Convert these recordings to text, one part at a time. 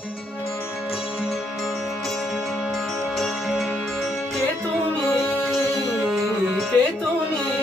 কে তুমি? কে তুমি?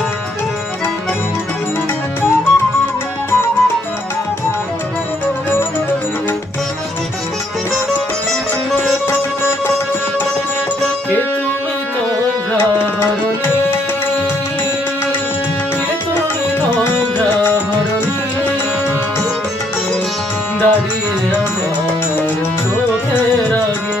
দাঁড়িয়ে আমার চোখের আগে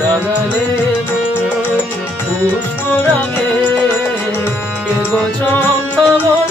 রাগালে পুষ্প রাগে এগো চম্পাবো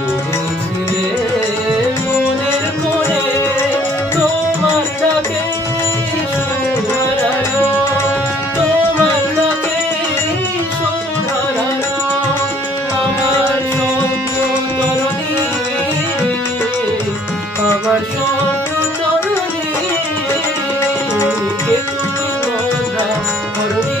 কে তুমি তোমরা করুণী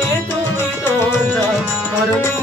কে তুমি তোমরা করুণী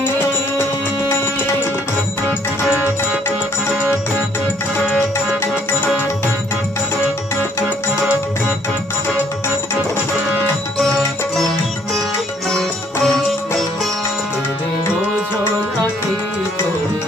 বোঝো নাকি তুমি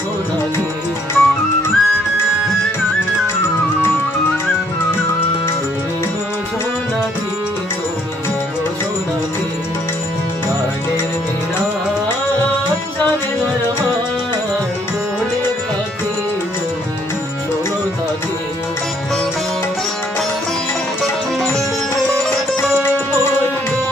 বোঝো নাকি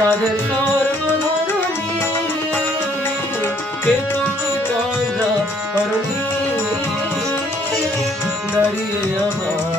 তাদের সর্বধর্মী। কে তুমি তন্দ্রা করণী দাঁড়িয়ে আমার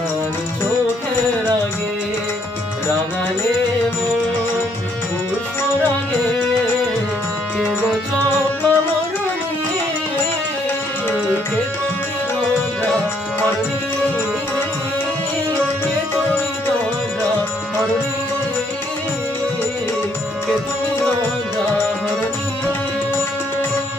que